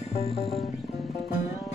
Thank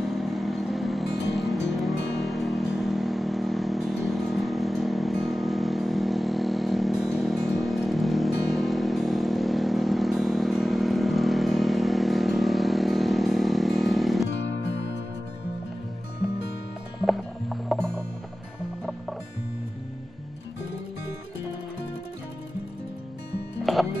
Ha ha ha.